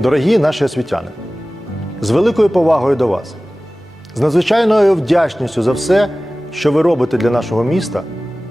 Дорогі наші освітяни, з великою повагою до вас, з надзвичайною вдячністю за все, що ви робите для нашого міста,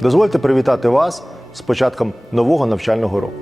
дозвольте привітати вас з початком нового навчального року.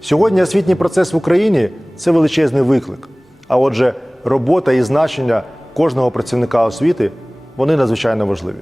Сьогодні освітній процес в Україні це величезний виклик. А отже, робота і значення кожного працівника освіти вони надзвичайно важливі.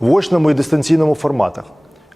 В очному і дистанційному форматах,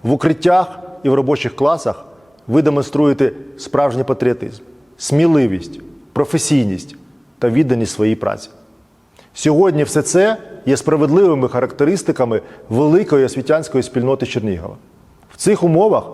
в укриттях і в робочих класах ви демонструєте справжній патріотизм, сміливість, професійність та відданість своїй праці. Сьогодні все це є справедливими характеристиками великої освітянської спільноти Чернігова. В цих умовах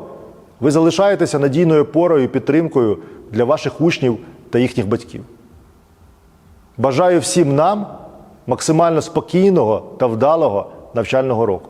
ви залишаєтеся надійною порою і підтримкою для ваших учнів та їхніх батьків. Бажаю всім нам максимально спокійного та вдалого навчального року.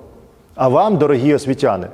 А вам, дорогі освітяни,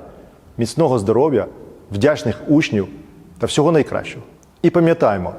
міцного здоров'я, вдячних учнів та всього найкращого. І пам'ятаємо,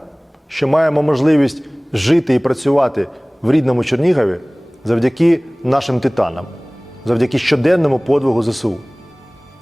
що маємо можливість жити і працювати в рідному Чернігові завдяки нашим титанам, завдяки щоденному подвигу ЗСУ.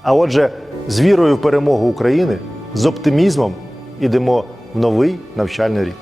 А отже, з вірою в перемогу України, з оптимізмом ідемо в новий навчальний рік.